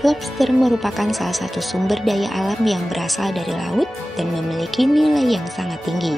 Lobster merupakan salah satu sumber daya alam yang berasal dari laut dan memiliki nilai yang sangat tinggi.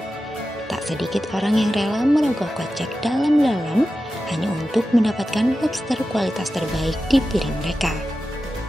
Tak sedikit orang yang rela merogoh kocek dalam-dalam hanya untuk mendapatkan lobster kualitas terbaik di piring mereka.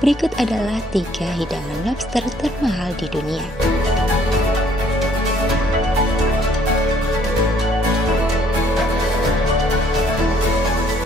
Berikut adalah tiga hidangan lobster termahal di dunia.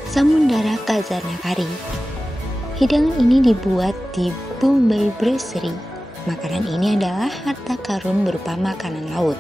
Samundara Kazanakari Hidangan ini dibuat di Bombay Brasserie. Makanan ini adalah harta karun berupa makanan laut.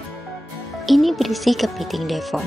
Ini berisi kepiting devon,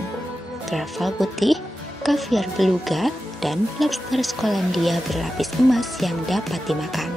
truffle putih, kaviar beluga, dan lobster Skotlandia berlapis emas yang dapat dimakan.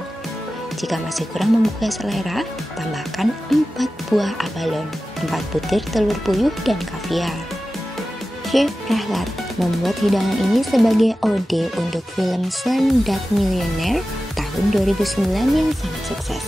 Jika masih kurang membuka selera, tambahkan 4 buah abalon, 4 butir telur puyuh, dan kaviar. Chef Rahlat membuat hidangan ini sebagai ode untuk film Slumdog Millionaire tahun 2009 yang sangat sukses.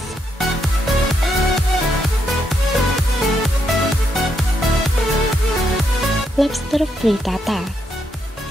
Lobster frittata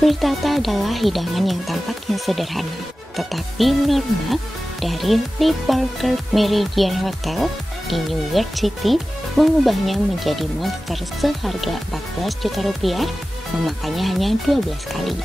Frittata adalah hidangan yang tampaknya sederhana, tetapi Norma dari Lee Parker Meridian Hotel di New York City mengubahnya menjadi monster seharga 14 juta rupiah memakannya hanya 12 kali.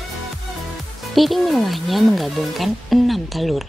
Piring mewahnya menggabungkan 6 telur,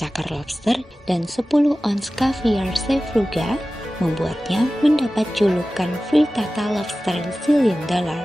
cakar lobster, dan 10 ons caviar sevruga membuatnya mendapat julukan frittata lobster zillion dollar.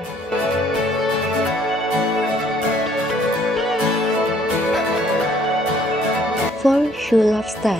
For Shoe Lobster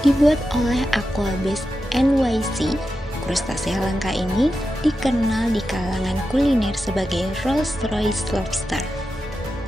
dibuat oleh Aquabase NYC Krustasea langka ini dikenal di kalangan kuliner sebagai Rolls-Royce lobster.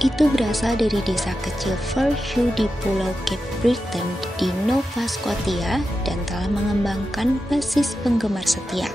Itu berasal dari desa kecil Forshaw di Pulau Cape Breton di Nova Scotia dan telah mengembangkan basis penggemar setia.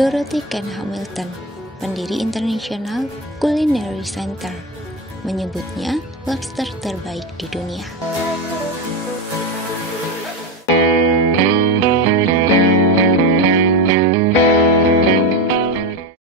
Dorothy Ken Hamilton, pendiri International Culinary Center, menyebutnya lobster terbaik di dunia.